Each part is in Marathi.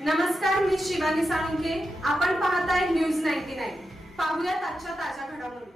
नमस्कार मी शिवानी साळुंके आपण पाहताय न्यूज नाईन्टी नाईन. पाहूयात आजच्या ताज्या घडामोडी.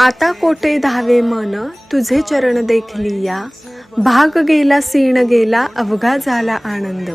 आता कोटे धावे मन तुझे चरण देखली या. भाग गेला सीण गेला अवघा झाला आनंद.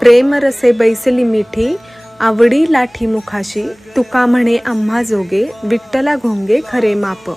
प्रेम रसे बैसली मिठी आवडी लाठी मुखाशी. तुका म्हणे आम्हा जोगे विठ्ठला घोंगे खरे माप.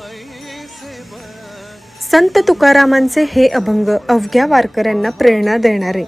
संत तुकारामांचे हे अभंग अवघ्या वारकऱ्यांना प्रेरणा देणारे.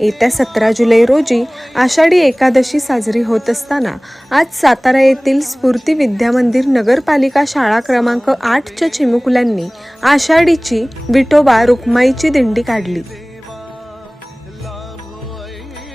येत्या सतरा जुलै रोजी आषाढी एकादशी साजरी होत असताना आज सातारा येथील स्फूर्ती विद्यामंदिर नगरपालिका शाळा क्रमांक आठच्या चिमुकल्यांनी आषाढीची विठोबा रुक्माईची दिंडी काढली.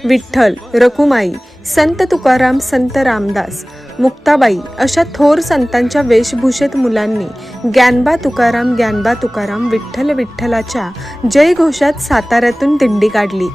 विठ्ठल रकुमाई संत तुकाराम संत रामदास मुक्ताबाई अशा थोर संतांच्या वेशभूषेत मुलांनी ज्ञानबा तुकाराम ज्ञानबा तुकाराम विठ्ठल विठ्ठलाच्या जयघोषात साताऱ्यातून दिंडी काढली.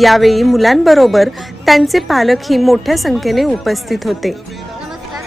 यावेळी मुलांबरोबर त्यांचे पालकही मोठ्या संख्येने उपस्थित होते. नमस्कार.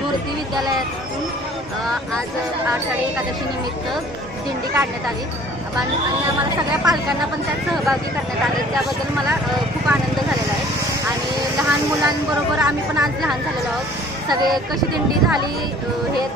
मूर्ती विद्यालयातून आज आषाढी एकादशी निमित्त दिंडी काढण्यात आली. आणि आणि आम्हाला सगळ्या पालकांना पण त्यात सहभागी करण्यात आले. त्याबद्दल मला खूप आनंद झालेला आहे. आणि लहान मुलांबरोबर आम्ही पण आज लहान झालेलो आहोत. सगळे कशी दिंडी झाली हे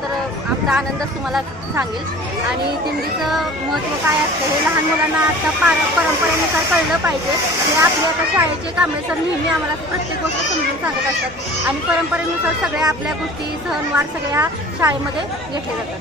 तर आनंद आनंदच तुम्हाला सांगेल. आणि दिंडीचं महत्त्व काय असतं हे लहान मुलांना आता पार परंपरेनुसार कळलं पाहिजे. हे आपले आता शाळेचे कांबळे सर नेहमी आम्हाला प्रत्येक गोष्ट समजून सांगत असतात. आणि परंपरेनुसार सगळ्या आपल्या गोष्टी सणवार सगळ्या शाळेमध्ये घेतले जातात.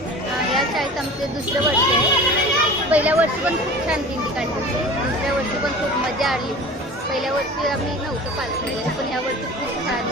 या शाळेत आमचे दुसरं वर्ष आहे. पहिल्या वर्षी पण खूप छान दिंडी काढली होती. दुसऱ्या वर्षी पण खूप मजा आली. पहिल्या वर्षी आम्ही नव्हतं पालक पण ह्या वर्षी खूप छान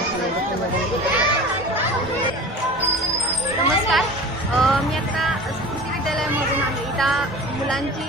मुलांची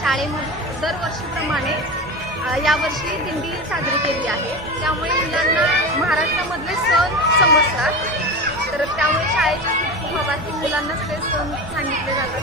शाळेमध्ये दरवर्षीप्रमाणे यावर्षी दिंडी साजरी केली आहे. त्यामुळे मुलांना महाराष्ट्रामधले सण समजतात. तर त्यामुळे शाळेच्या सहभागी मुलांनाच ते सण सांगितले जातात.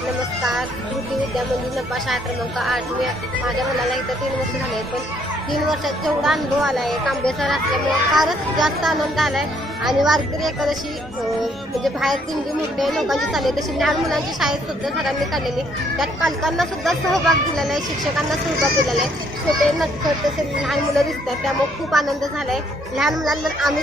नमस्कार. कृती विद्यामंदिर नपा शाळा क्रमांक आठ. मी माझ्या मुलाला इथं तीन वर्ष झाले पण तीन वर्षात जेवढा अनुभव आला आहे कांबे सर असल्यामुळे फारच जास्त आनंद आला आहे आणि वारकरी एकादशी म्हणजे बाहेर दिंडी मोठे लोकांची चालली तशी लहान मुलांची शाळेत सुद्धा सरांनी काढलेली. त्यात पालकांना सुद्धा सहभाग दिलेला आहे शिक्षकांना सहभाग दिलेला आहे. छोटे नटखट तसे लहान मुलं दिसतात त्यामुळे खूप आनंद झाला आहे लहान मुलांना आम्ही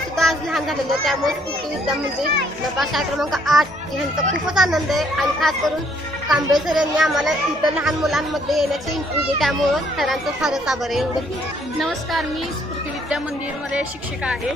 सुद्धा आज लहान झालेलो आहे त्यामुळे कृती विद्या म्हणजे नपा शाळा क्रमांक आठ यांचा खूपच आनंद आहे. आणि खास करून कांबळे सर यांनी आम्हाला इतर लहान मुलांमध्ये येण्याची इंटरव्ह्यू दिली त्यामुळं सरांचं फारच आभार आहे. एवढं. नमस्कार मी सरस्वती विद्या मंदिरमध्ये शिक्षिका आहे.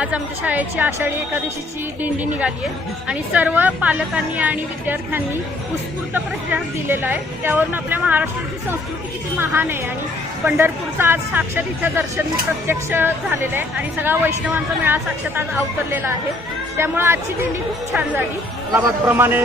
आज आमच्या शाळेची आषाढी एकादशीची दिंडी निघाली आहे. आणि सर्व पालकांनी आणि विद्यार्थ्यांनी उत्स्फूर्त प्रतिसाद दिलेला आहे. त्यावरून आपल्या महाराष्ट्राची संस्कृती किती महान आहे आणि पंढरपूरचं आज साक्षात इथं दर्शन प्रत्यक्ष झालेलं आहे. आणि सगळा वैष्णवांचा मेळा साक्षात आज अवतरलेला आहे. त्यामुळं आजची दिंडी खूप छान झाली. अलाहाबादप्रमाणे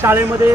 शाळेमध्ये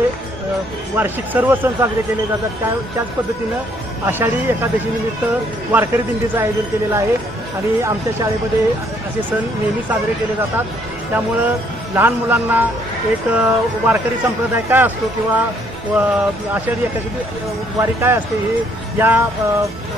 वार्षिक सर्व सण साजरे केले जातात. त्या त्याच पद्धतीनं आषाढी एकादशीनिमित्त वारकरी दिंडीचं आयोजन केलेलं आहे आणि आमच्या शाळेमध्ये असे सण नेहमी साजरे केले जातात. त्यामुळं लहान मुलांना एक वारकरी संप्रदाय काय असतो किंवा व आषाढी एकादशी वारी काय असते हे या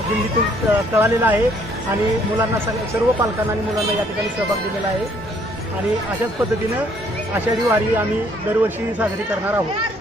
दिंडीतून कळालेलं आहे आणि मुलांना सग सर्व पालकांना आणि मुलांना या ठिकाणी सहभाग दिलेला आहे. आणि अशाच पद्धतीनं आषाढी वारी आम्ही दरवर्षी साजरी करणार आहोत.